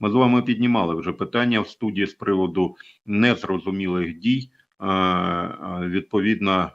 Ми з вами піднімали вже питання в студії з приводу незрозумілих дій. Е, е, Відповідно,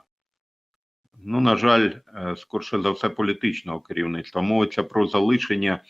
ну, на жаль, е, скорше за все, політичного керівництва. Мовиться про залишення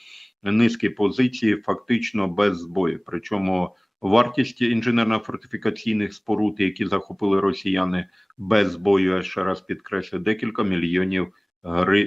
низки позицій фактично без збою. Причому вартість інженерно-фортифікаційних споруд, які захопили росіяни без збою, я ще раз підкреслю, декілька мільйонів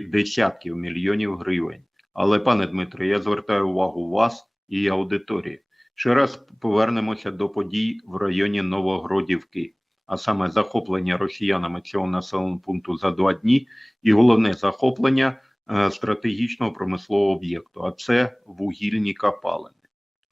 десятків мільйонів гривень. Але, пане Дмитре, я звертаю увагу вас і аудиторії. Ще раз повернемося до подій в районі Новогродівки, а саме захоплення росіянами цього населеного пункту за два дні, і головне захоплення е, стратегічного промислового об'єкту. А це вугільні капалини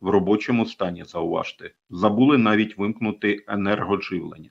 в робочому стані. Зауважте, забули навіть вимкнути енергоживлення.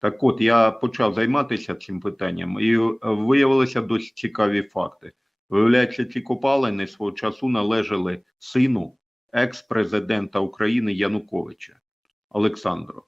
Так, от я почав займатися цим питанням, і е, виявилися досить цікаві факти. Виявляється, ці копалини свого часу належали сину екс-президента України Януковича Олександро.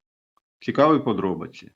Цікаві подробиці.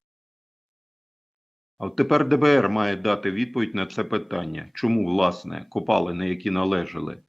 А тепер ДБР має дати відповідь на це питання. Чому, власне, копалини, які належали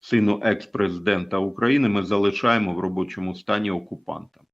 сину екс-президента України, ми залишаємо в робочому стані окупантам?